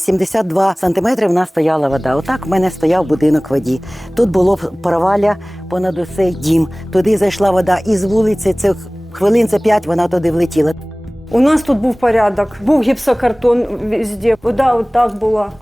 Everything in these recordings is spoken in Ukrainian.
72 сантиметри в нас стояла вода. Отак в мене стояв будинок воді. Тут було проваля понад усе дім. Туди зайшла вода і з вулиці. Це хвилин за п'ять вона туди влетіла. У нас тут був порядок, був гіпсокартон везде. Вода отак була.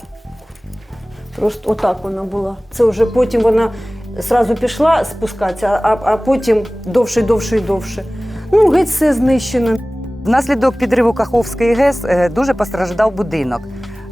Просто отак вона була. Це вже потім вона зразу пішла спускатися, а, а потім довше, довше і довше. Ну, геть все знищено. Внаслідок підриву Каховської ГЕС е, дуже постраждав будинок.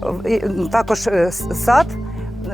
М, Також е, сад,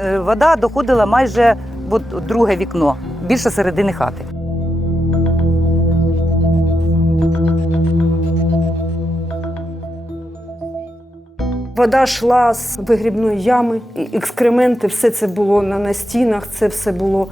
Е, вода доходила майже от, друге вікно, більше середини хати. Вода йшла з вигрібної ями, екскременти, все це було на, на стінах, це все було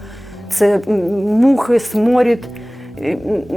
це мухи, сморід.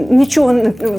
Нічого,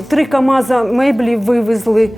три КАМАЗа меблі вивезли, е,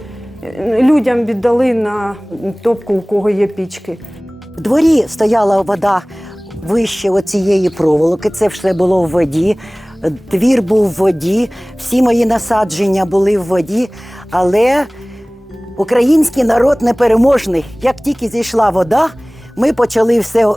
людям віддали на топку, у кого є пічки. В дворі стояла вода вище оцієї проволоки. Це все було в воді. Двір був в воді, всі мої насадження були в воді. Але український народ непереможний. Як тільки зійшла вода, ми почали все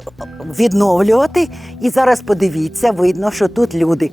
відновлювати. І зараз подивіться, видно, що тут люди.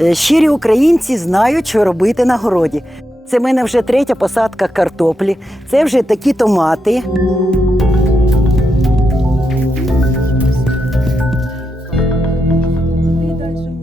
Е, Щирі українці знають, що робити на городі. Це в мене вже третя посадка картоплі, це вже такі томати.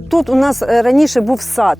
Тут у нас е, раніше був сад.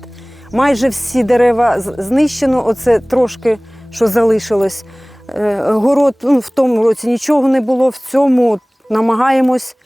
Майже всі дерева знищено, оце трошки, що залишилось. Е, Город ну, в тому році нічого не було, в цьому намагаємось,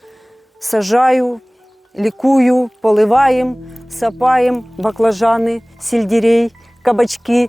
сажаю, лікую, поливаємо, сапаємо баклажани, сільдірей, кабачки.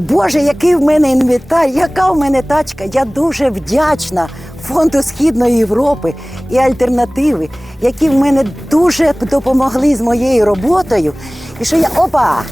Боже, який в мене інвентар, яка в мене тачка. Я дуже вдячна фонду Східної Європи і альтернативи, які в мене дуже допомогли з моєю роботою. І що я опа!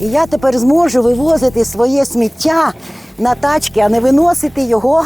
І я тепер зможу вивозити своє сміття на тачки, а не виносити його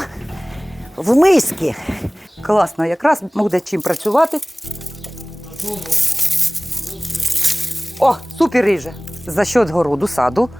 в миски. Класно, якраз буде чим працювати. О, супер ріже! За счет городу, саду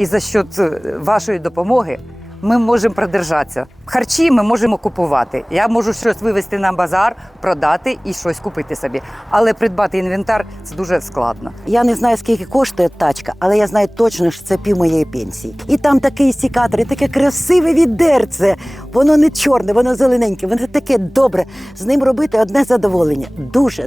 і за е, вашої допомоги ми можемо продержатися. Харчі ми можемо купувати. Я можу щось вивезти на базар, продати і щось купити собі. Але придбати інвентар це дуже складно. Я не знаю, скільки коштує тачка, але я знаю точно, що це пів моєї пенсії. І там такий сікатор, і таке красиве відерце. Воно не чорне, воно зелененьке, воно таке добре. З ним робити одне задоволення. Дуже,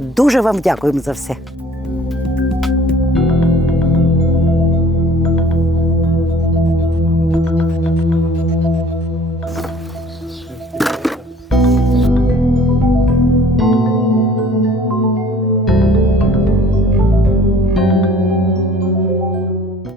дуже вам дякуємо за все.